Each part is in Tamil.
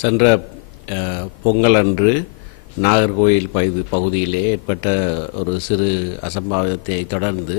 சென்ற பொங்கல் அன்று நாகர்கோயில் பகுதி பகுதியிலே ஏற்பட்ட ஒரு சிறு அசம்பாவிதத்தை தொடர்ந்து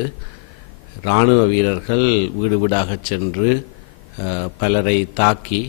இராணுவ வீரர்கள் வீடு வீடாக சென்று பலரை தாக்கி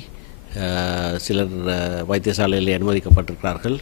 சிலர் வைத்தியசாலையில் அனுமதிக்கப்பட்டிருக்கிறார்கள்.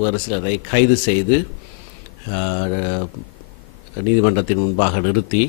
வேறு சிலரை கைது செய்து நீதிமன்றத்தின் முன்பாக நிறுத்தி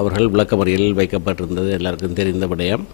அவர்கள் விளக்கமறியலில் வைக்கப்பட்டிருந்தது எல்லாருக்கும் தெரிந்த விடயம்.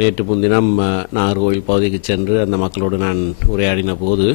நேற்று முன்தினம் நாகர்கோவில் பகுதிக்கு சென்று அந்த மக்களோடு நான் உரையாடின போது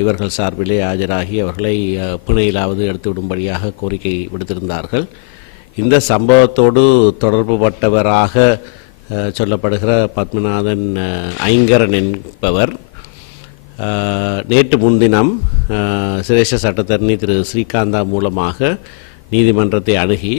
இவர்கள் சார்பிலே ஆஜராகி அவர்களை பிணையிலாவது எடுத்து விடும்படியாக கோரிக்கை விடுத்திருந்தார்கள். இந்த சம்பவத்தோடு தொடர்புபட்டவராக பட்டவராக சொல்லப்படுகிற பத்மநாதன் ஐங்கரன் என்பவர் நேற்று முன்தினம் சிரேஷ சட்டத்தரணி திரு ஸ்ரீகாந்தா மூலமாக நீதிமன்றத்தை அணுகி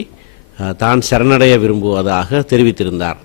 தான் சரணடைய விரும்புவதாக தெரிவித்திருந்தார்.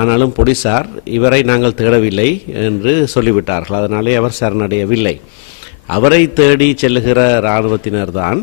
ஆனாலும் போலீசார் இவரை நாங்கள் தேடவில்லை என்று சொல்லிவிட்டார்கள். அதனாலே அவர் சரணடையவில்லை. அவரை தேடி செல்லுகிற இராணுவத்தினர் தான்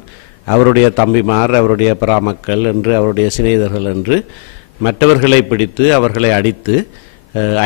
அவருடைய தம்பிமார் அவருடைய பராமக்கள் என்று அவருடைய சிநேகிதர்கள் என்று மற்றவர்களை பிடித்து அவர்களை அடித்து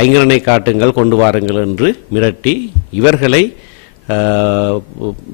ஐங்கரனை காட்டுங்கள் கொண்டு வாருங்கள் என்று மிரட்டி இவர்களை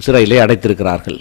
சிறையிலே அடைத்திருக்கிறார்கள்.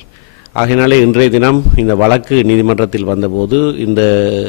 ஆகையினாலே இன்றைய தினம் இந்த வழக்கு நீதிமன்றத்தில் வந்தபோது இந்த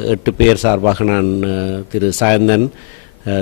எட்டு பேர் சார்பாக நான் திரு சாயந்தன்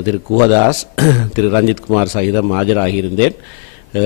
திரு குஹதாஸ் திரு ரஞ்சித்குமார் சகிதம் ஆஜராகியிருந்தேன்.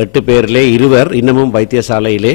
எட்டு பேரிலே இருவர் இன்னமும் வைத்தியசாலையிலே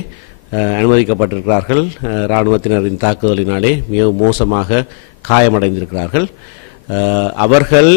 அனுமதிக்கப்பட்டிருக்கிறார்கள். இராணுவத்தினரின் தாக்குதலினாலே மிகவும் மோசமாக காயமடைந்திருக்கிறார்கள். அவர்கள்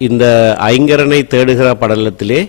இந்த ஐங்கரனை தேடுகிற படலத்திலே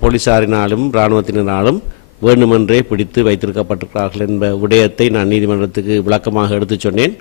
போலீசாரினாலும் இராணுவத்தினராலும் வேண்டுமென்றே பிடித்து வைத்திருக்கப்பட்டிருக்கிறார்கள் என்ற விடயத்தை நான் நீதிமன்றத்துக்கு விளக்கமாக எடுத்துச் சொன்னேன்.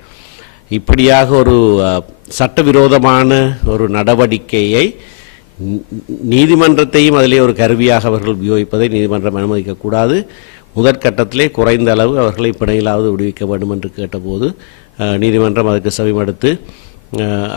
இப்படியாக ஒரு சட்டவிரோதமான ஒரு நடவடிக்கையை நீதிமன்றத்தையும் அதிலே ஒரு கருவியாக அவர்கள் உபயோகிப்பதை நீதிமன்றம் அனுமதிக்கக்கூடாது முதற்கட்டத்திலே குறைந்த அளவு அவர்களை பிணையிலாவது விடுவிக்க வேண்டும் என்று கேட்டபோது நீதிமன்றம் அதற்கு செவிமடுத்து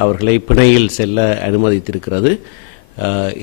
அவர்களை பிணையில் செல்ல அனுமதித்திருக்கிறது.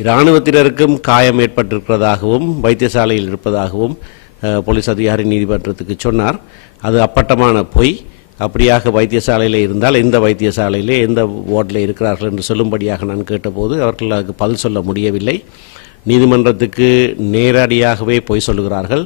இராணுவத்தினருக்கும் காயம் ஏற்பட்டிருக்கிறதாகவும் வைத்தியசாலையில் இருப்பதாகவும் போலீஸ் அதிகாரி நீதிமன்றத்துக்கு சொன்னார். அது அப்பட்டமான பொய். அப்படியாக வைத்தியசாலையில் இருந்தால் எந்த வைத்தியசாலையிலே எந்த வார்டில் இருக்கிறார்கள் என்று சொல்லும்படியாக நான் கேட்டபோது அவர்கள் அதுக்கு பதில் சொல்ல முடியவில்லை. நீதிமன்றத்துக்கு நேரடியாகவே பொய் சொல்லுகிறார்கள்.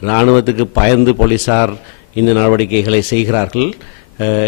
இராணுவத்துக்கு பயந்து போலீசார் இந்த நடவடிக்கைகளை செய்கிறார்கள்.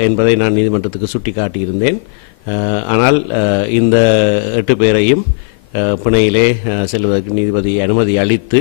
என்பதை நான் நீதிமன்றத்துக்கு சுட்டிக்காட்டியிருந்தேன். ஆனால் இந்த எட்டு பேரையும் பிணையிலே செல்வதற்கு நீதிபதி அனுமதி அளித்து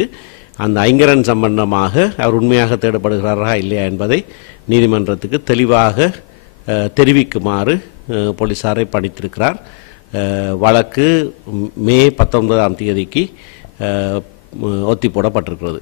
அந்த ஐங்கரன் சம்பந்தமாக அவர் உண்மையாக தேடப்படுகிறாரா இல்லையா என்பதை நீதிமன்றத்துக்கு தெளிவாக தெரிவிக்குமாறு போலீஸாரை போலீசாரை பணித்திருக்கிறார். வழக்கு மே பத்தொன்பதாம் தேதிக்கு ஒத்தி போடப்பட்டிருக்கிறது